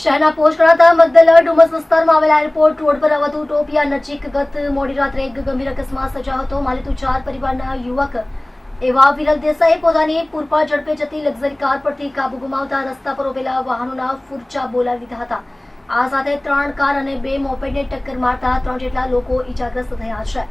શહેરના પોસ્ટ ગણાતા મગદલા ડુમસ વિસ્તારમાં આવેલા એરપોર્ટ રોડ પર આવતું ટોપિયા નજીક ગત મોડી રાત્રે એક ગંભીર અકસ્માત સર્જાયો હતો. માલિતુ ચાર પરિવારના યુવક એવા વિરલ દેસાઈએ પોતાની પૂરપા ઝડપે જતી લક્ઝરી કાર પરથી કાબુ ગુમાવતા રસ્તા પર ઉભેલા વાહનોના ફૂરચા બોલાવી દીધા હતા. આ સાથે ત્રણ કાર અને બે મોપેડને ટક્કર મારતા ત્રણ જેટલા લોકો ઈજાગ્રસ્ત થયા છે.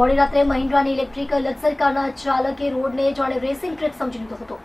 મોડી રાત્રે મહિન્દ્રાની ઇલેક્ટ્રિક લક્ઝરી કારના ચાલકે રોડને જાણે રેસિંગ ટ્રેક સમજી લીધો હતો.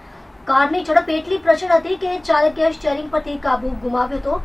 કારની ઝડપ એટલી પ્રચંડ હતી કે ચાલકે સ્ટેરિંગ પરથી કાબુ ગુમાવ્યો હતો.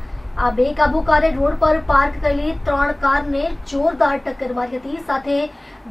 આ બે કાબુ કારે રોડ પર પાર્ક કરેલી ત્રણ કારને જોરદાર ટક્કર મારી હતી. સાથે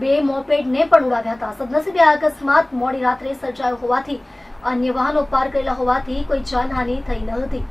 બે મોપેડને પણ ઉડાવ્યા હતા. સદનસીબે આ અકસ્માત મોડી રાત્રે સર્જાયો હોવાથી અન્ય વાહનો પાર કરેલા હોવાથી કોઈ જાનહાનિ થઈ ન હતી.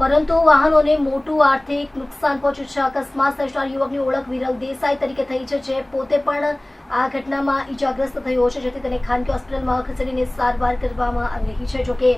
પરંતુ વાહનોને મોટું આર્થિક નુકસાન પહોંચ્યું છે. અકસ્માત સર્જનાર યુવકની ઓળખ વિરલ દેસાઈ તરીકે થઈ છે જે પોતે પણ આ ઘટનામાં ઈજાગ્રસ્ત થયો છે, જેથી તેને ખાનગી હોસ્પિટલમાં ખસેડીને સારવાર કરવામાં આવી રહી છે. જોકે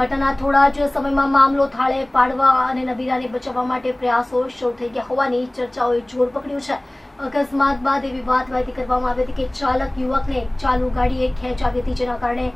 ઘટના થોડા જ સમયમાં મામલો થાળે પાડવા અને નબીરાને બચાવવા માટે પ્રયાસો શરૂ થઈ ગયા હોવાની ચર્ચાઓએ જોર પકડ્યું છે. અકસ્માત બાદ એવી વાત વાયદી કરવામાં આવી હતી કે ચાલક યુવકને ચાલુ ગાડીએ ખેંચ આવી હતી, જેના કારણે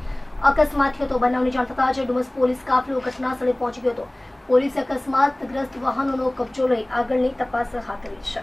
અકસ્માત થયો હતો. બનાવની જાણ થતાં જ ડુમસ પોલીસ કાફલો ઘટના સ્થળે પહોંચી ગયો હતો. પોલીસે અકસ્માતગ્રસ્ત વાહનોનો કબજો લઈ આગળની તપાસ હાથ ધરી છે.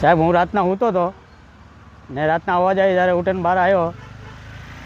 સાહેબ હું રાતના ઊતો હતો ને રાતના અવાજ આવી જ્યારે ઉઠીને બહાર આવ્યો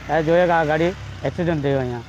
ત્યારે જોઈએ કે આ ગાડી એક્સિડન્ટ થયો અહીંયા.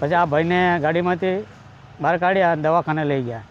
પછી આ ભાઈને ગાડીમાંથી બહાર કાઢ્યા અને દવાખાને લઈ ગયા.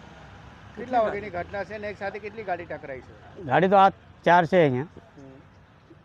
કેટલા વાગ્યાની ઘટના છે ને એક સાથે કેટલી ગાડી ટકરાઈ છે? ગાડી તો આ ચાર છે અહીંયા.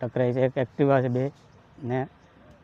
ટકરાઈ છે એક એક્ટિવા છે બે ને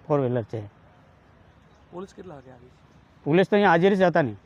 ફોર વ્હીલર છે. પોલીસ કેટલા વાગે આવી? પોલીસ તો અહીંયા હાજરી જ હતા નહીં.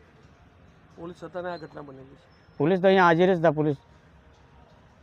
પોલીસ છતાં આ ઘટના બનેલી છે. પોલીસ તો અહીંયા હાજર જ હતા પોલીસ.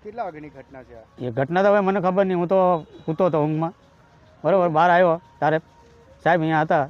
કેટલા વાગ્યાની ઘટના છે આ? એ ઘટના તો હવે મને ખબર નહીં હું તો સૂતો હતો ઊંઘમાં. બરાબર બહાર આવ્યો તારે સાહેબ અહીંયા હતા.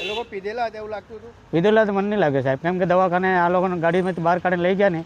એ લોકો પીધેલા હતા એવું લાગતું હતું? પીધેલા તો મને નહીં લાગે સાહેબ. કેમ કે દવાખાને આ લોકોને ગાડીમાંથી બહાર કાઢીને લઈ ગયા ને.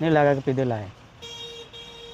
નહીં લાગે કે પીધેલા હે.